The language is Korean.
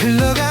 흘러가